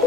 D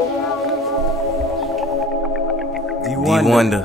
Wonder.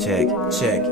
Check, check.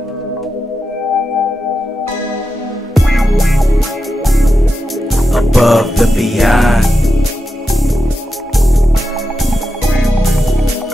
Above the beyond.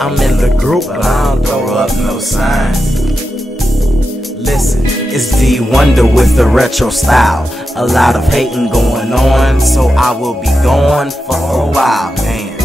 I'm in the group, but I don't throw up no signs. Listen, it's DWondR with the retro style. A lot of hating going on, so I will be gone for a while, man.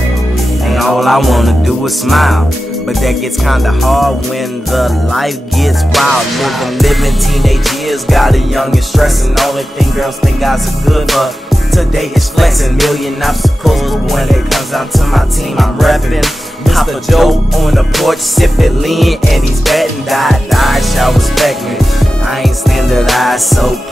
And all I wanna do is smile. But that gets kinda hard when the life gets wild. Living, living teenage years, got a young and stressing. Only thing girls think guys are good for today is flexing. Million obstacles, but when it comes down to my team, I'm repping. Mr. Joe on the porch, sipping lean, and he's betting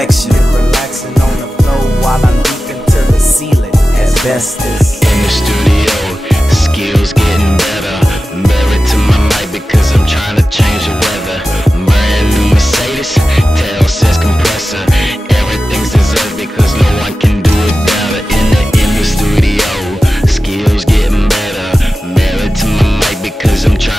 Erection, relaxing on the floor while I'm deep into the ceiling. Asbestos.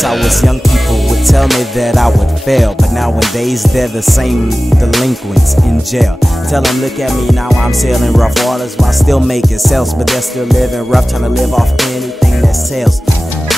Since I was young, people would tell me that I would fail. But nowadays, they're the same delinquents in jail. Tell them, look at me, now I'm sailing rough waters while still making sales. But they're still living rough, trying to live off anything that sells.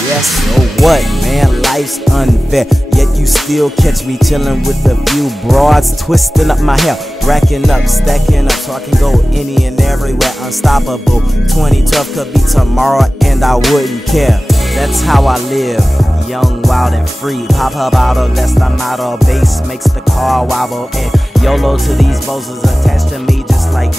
Yes, so what, man? Life's unfair. Yet you still catch me chilling with a few broads, twisting up my hair, racking up, stacking up, so I can go any and everywhere, unstoppable. 2012 could be tomorrow, and I wouldn't care. That's how I live, young, wild, and free. Pop her bottle, that's the motto. Bass makes the car wobble, and YOLO to these bozos attached to me just like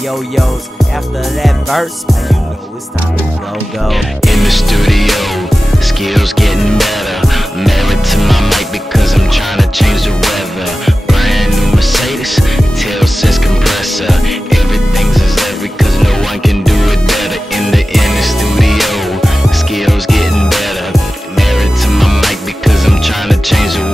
yo-yos. After that verse, man, you know it's time to go, go. in the studio. Skills getting better.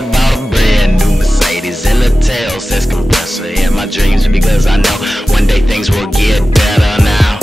The. Bought a brand new Mercedes and the tail says compressor. In my dreams because I know one day things will get better now.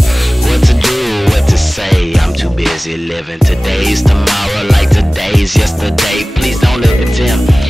What to do, what to say, I'm too busy living today's tomorrow like today's yesterday. Please don't attempt